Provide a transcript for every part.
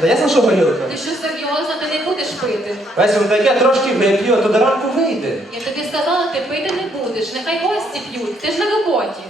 Та ясно, що горілка? Ти що серйозно, ти не будеш пити? Весь ну так я трошки вип'ю, а то до ранку вийде. Я тобі сказала, ти пити не будеш. Нехай гості п'ють, ти ж на роботі.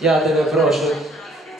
Я тебе прошу.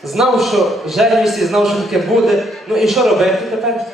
Знав, що женюся, знав, що таке буде. Ну і що робити тепер?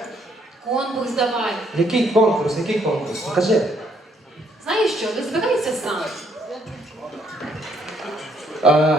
Конкурс давай. Який конкурс, який конкурс? Покажи. Знаєш що, розбирайся сам. А,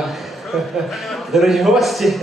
дорогі гості,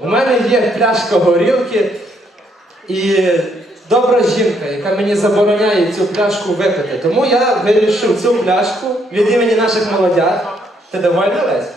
у мене є пляшка горілки і добра жінка, яка мені забороняє цю пляшку випити. Тому я вирішив цю пляшку від імені наших молодят. Ти довольна Лесь?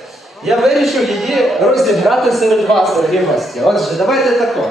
Я вирішив її розіграти серед вас, дорогі гості. Отже, давайте тако.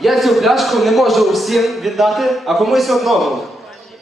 Я цю пляшку не можу всім віддати, а комусь одному.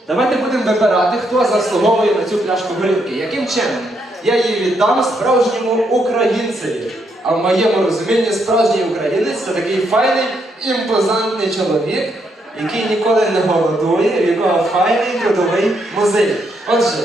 Давайте будемо вибирати, хто заслуговує на цю пляшку горілки. Яким чином? Я її віддам справжньому українцеві. А в моєму розумінні справжній українець це такий файний, імпозантний чоловік, який ніколи не голодує, в якого файний трудовий музей. Отже,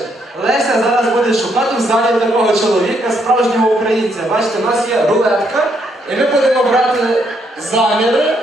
Леся зараз буде шукати в залі такого чоловіка, справжнього українця. Бачите, у нас є рулетка, і ми будемо брати заміри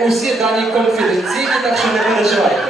усі дані конфіденційні, так що не переживайте.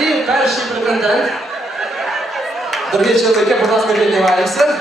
І перший претендент. Дорогі чоловіки, будь ласка, піднімаємося.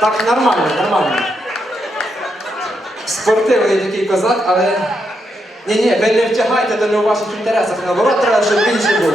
Так, нормально, нормально. Спортивний такий козак, але. Ні-ні, ви не втягайте, то не у ваших інтересах. Наоборот, треба, щоб більше був.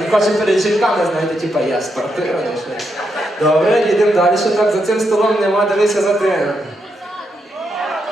Він хоче перед жінками, знаєте, типа я спортивний. що. Добре, йдемо далі, що так за цим столом нема, дивися за тим.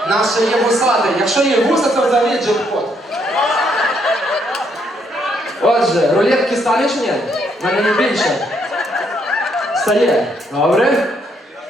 Наше є вусати. Якщо є вуса, то взагалі джекпот. Отже, рулетки станеш ні? В мене не більше. Стає. Добре.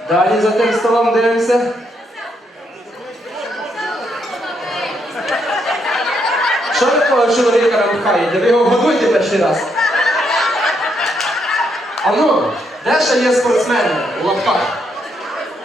Далі за тим столом дивимося. Що ви того чоловіка напхаєте? Ви його годуєте перший раз? А ну, де ще є спортсмени у лапках?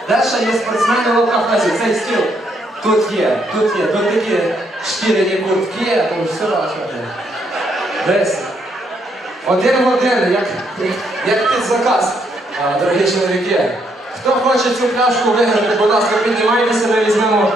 Де ще є спортсмени у лапках? Ось цей стіл. Тут є, тут є, тут такі шкіряні куртки, там все ваше. Десь. Один в один, як, як під заказ. Дорогі чоловіки, хто хоче цю пляшку виграти, будь ласка, піднімайтеся, ми візьмемо.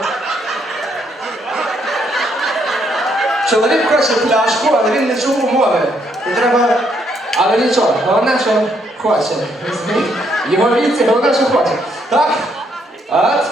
Чоловік хоче пляшку, але він не чув умови. Треба. Але нічого, головне, що хоче. Його віці, головне, що хоче. Так? От,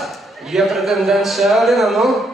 є претендент ще один, ну.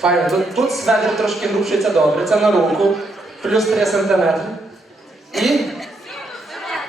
Файно, тут, тут светр трошки це добре, це на руку. Плюс 3 сантиметри. І.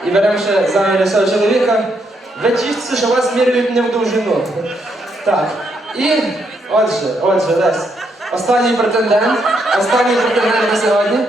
І беремо ще заміри цього чоловіка. Ви тішіться, що вас міряють не в довжину. Так. І. Отже, отже, Лесь. Останній претендент. Останній претендент на сьогодні.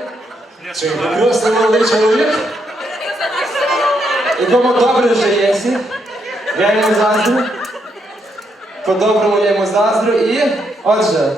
Чи просто молодий чоловік? Якому добре вже є. Я йому заздрю. По-доброму я йому заздрю. І. Отже.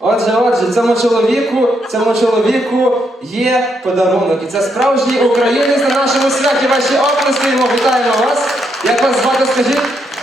Отже, отже, цьому чоловіку, цьому чоловіку є подарунок. І це справжній українець на нашому святі. Ваші оплески йому вітаємо вас. Як вас звати, скажіть?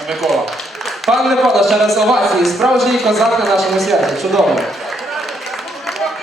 Микола. Пан Микола, ще раз овації. Справжній козак на нашому святі. Чудово.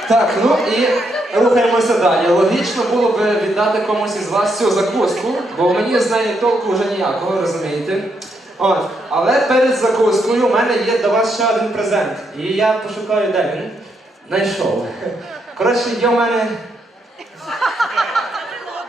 Так, ну і рухаємося далі. Логічно було б віддати комусь із вас цю закуску, бо мені з неї толку вже ніякого, розумієте? От, але перед закускою у мене є до вас ще один презент. І я пошукаю, де він. Знайшов. Коротше, є у мене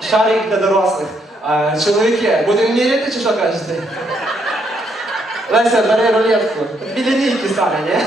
шарик для дорослих. А, чоловіки, будемо міряти чи що кажете? Леся, бери рулетку. Біля лінійки стане, ні?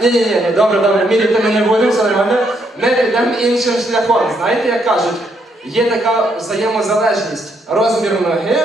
Ні-ні-ні, добре, добре, міряти ми не будемо, все нормально. Ми підемо іншим шляхом. Знаєте, як кажуть, є така взаємозалежність. Розмір ноги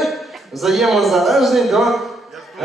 взаємозалежний до.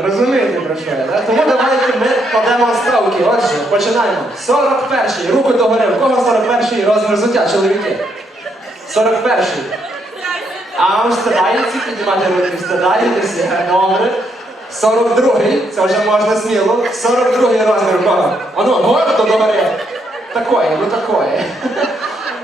Розумієте про що я, так? Тому давайте ми кладемо ставки. Отже, починаємо. 41-й, руку догори. У кого 41-й розмір взуття, чоловіки? 41-й. А вам піднімати руки, стидаєтеся, добре. 42-й, це вже можна сміло. 42-й розмір кого? Ану, гордо догори. Такої, ну такої.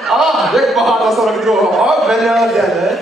А, як багато 42-го. О, ви не е?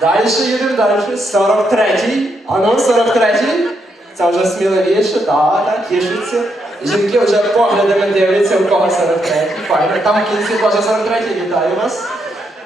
Далі їдемо далі. 43-й. Ану, 43-й. Це вже сміливіше, так, так, тішиться. Жінки вже поглядами дивляться, у кого 43-й. Файно. Там в кінці теж 43-й, вітаю вас.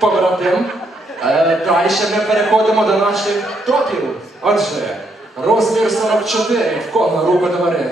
Побратим. Е, далі ми переходимо до наших топів. Отже, розмір 44. В кого руку догори?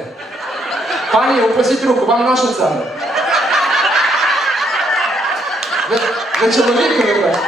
Пані, опустіть руку, вам на що? Ви, ви чоловік ви кажете?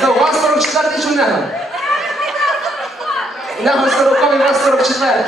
Це у вас 44 чи в нього? У нього 40, у вас 44.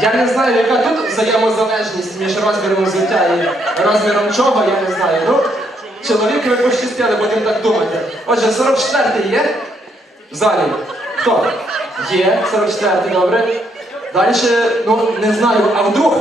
Я не знаю, яка тут взаємозалежність між розміром взуття і розміром чого, я не знаю. Ну, чоловік ви пощастили, будемо так думати. Отже, 44-й є в залі? Хто? Є, 44-й, добре. Далі, ну, не знаю, а вдруг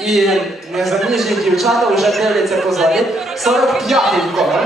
і незаміжні дівчата вже дивляться по залі. 45-й в кого?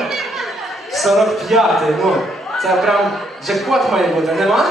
45-й, ну, це прям джекпот має бути, нема?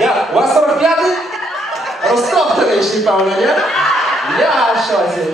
Я, у вас 45-й? Розтоптаний ще, певно, ні? Я шоці.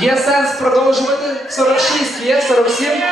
Є сенс продовжувати? 46 є, 47?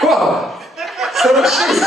Кого? 46.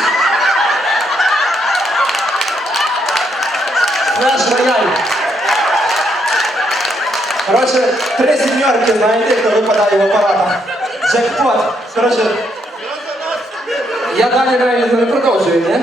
Наш рояль. Коротше, три сім'ярки, знаєте, хто випадає в апаратах. Джекпот. Коротше, я далі навіть не продовжую, не?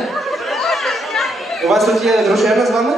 У вас тут є дружина з вами?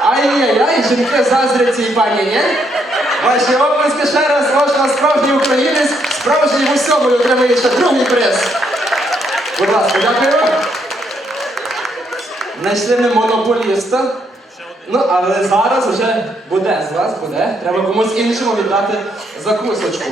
Ай-яй-яй, жінки заздрять цій пані, ні? Ваші оплески ще раз, можна справжній українець, справжній в усьому і отримує ще другий приз. Будь ласка, дякую. Знайшли не монополіста. Ну, але зараз вже буде з вас, буде. Треба комусь іншому віддати закусочку.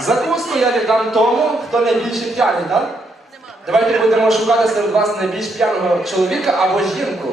Закуску я віддам тому, хто найбільше п'яний, так? Давайте будемо шукати серед вас найбільш п'яного чоловіка або жінку.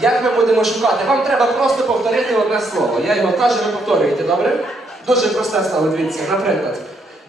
Як ми будемо шукати? Вам треба просто повторити одне слово. Я його кажу, ви повторюєте, добре? Дуже просте слово, дивіться. Наприклад,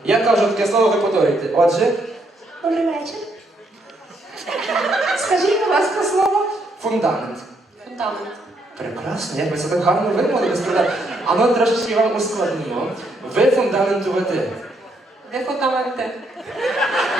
я кажу таке слово, ви повторюєте. Отже, Добрий вечір. Скажіть, будь ласка, слово. фундамент. Фундамент. Прекрасно, як ви це так гарно вимовили, без проблем. А ну трошечки вам ускладнимо. Ви фундаментувати. Де фундаменти?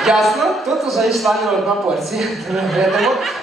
Ясно? Тут вже йшла не одна порція.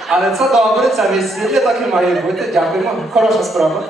Але це добре, це весілля, так і має бути. Дякуємо. Хороша справа.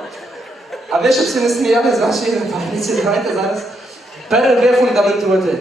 А ви щоб всі не сміяли з вашої напарниці, давайте зараз перевифундаментувати.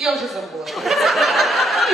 Я вже забула.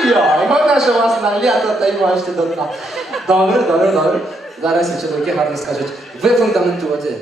Йой, головне, що у вас на літо та й можете до дна. Добре, добре, добре. Зараз і чоловіки гарно скажуть. Вифундаментувати.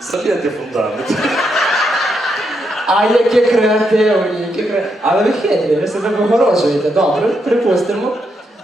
Залити фундамент. А які креативні, які кре... Але ви хитрі, ви себе вигороджуєте. Добре, припустимо.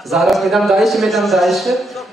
Зараз ми йдемо далі, ми йдемо далі.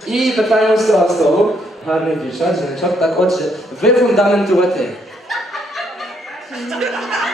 І питаємо з цього столу. Гарний дівчат, жіночок. Так, отже, ви фундаментувати.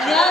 Я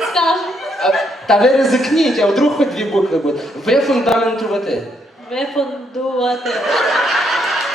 не скажу. А, Та ви ризикніть, а вдруг хоч дві букви будуть. Ви фундаментувати. Вифундувати.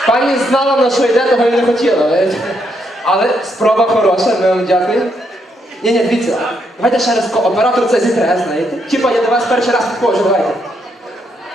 Пані знала, на що йде, того і не хотіла. Але спроба хороша, ми вам дякуємо. Ні, ні, дивіться, давайте ще раз оператор це зітре, знаєте. Типа я до вас перший раз підходжу, давайте.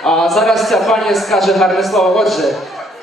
А зараз ця пані скаже гарне слово. Отже,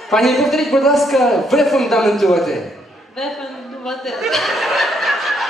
пані, повторіть, будь ласка, вифундаментувати. Вифундувати.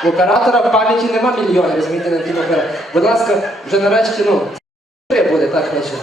У оператора пам'яті нема мільйонів, розумієте, на тим оператор. Будь ласка, вже нарешті, ну, три буде, так хоче.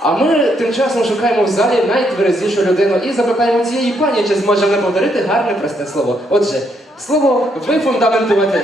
А ми тим часом шукаємо в залі найтверезішу людину і запитаємо цієї пані, чи зможе вона повторити гарне просте слово. Отже, слово вифундаментувати.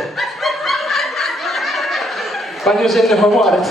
Пані вже не говорить.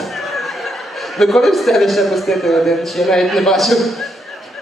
Ви коли встигли ще пустити один, чи я навіть не бачив.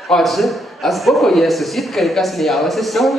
Отже, а збоку є сусідка, яка сміялася з цього.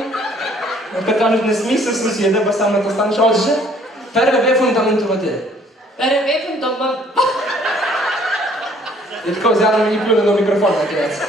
Ну, то кажуть, не смійся сусіда, бо саме то станеш. Отже, перевифундаментувати. Перевифундувати. І тако взяли мені плюнули на мікрофон на кінець.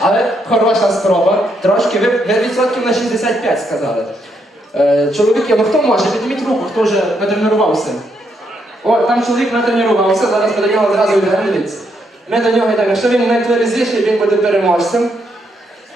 Але хороша спроба. Трошки ви, ви відсотків на 65 сказали. Е, чоловіки, ну хто може? Підніміть руку, хто вже натренувався. О, там чоловік натренувався, зараз до нього зразу йдемо, дивіться. Ми до нього йдемо. Якщо він найтверезіший, він буде переможцем.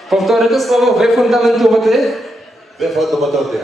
Повторити слово вифундаментувати. Ви фотомототи.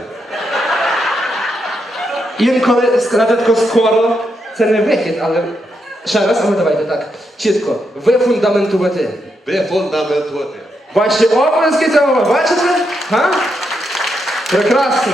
Інколи сказати тако скоро, це не вихід, але ще раз, ну давайте так. Чітко. Вифундаментувати. Ви фундаментувати. Ваші оплески цього бачите? Га? Прекрасно.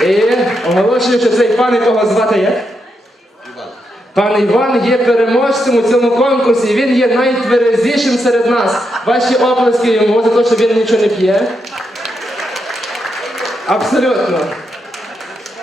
І оголошую, що цей пан, якого звати як? Іван. Пан Іван є переможцем у цьому конкурсі. Він є найтверезішим серед нас. Ваші оплески йому за те, що він нічого не п'є. Абсолютно.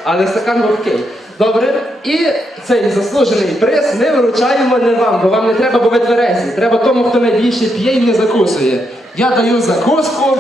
Але стакан вогкий. Добре. І цей заслужений приз ми вручаємо не вам, бо вам не треба, бо ви тверезі. Треба тому, хто найбільше п'є і не закусує. я даю закуску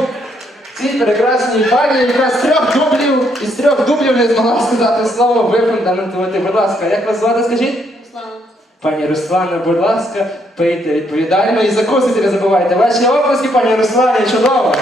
цій прекрасній пані, яка з трьох дублів, із трьох дублів не змогла сказати слово вифундаментувати. Будь ласка, як вас звати, скажіть? Руслана. Пані Руслана, будь ласка, пийте відповідально і закусуйте, не забувайте. Ваші оплески, пані Руслані, чудово!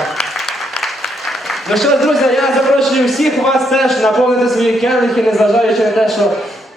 Ну що ж, друзі, я запрошую всіх вас теж наповнити свої келихи, незважаючи на те, що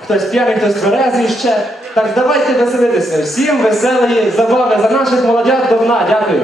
хтось п'яний, хтось тверезий ще. Так давайте веселитися. Всім веселої забави за наших молодят до дна. Дякую.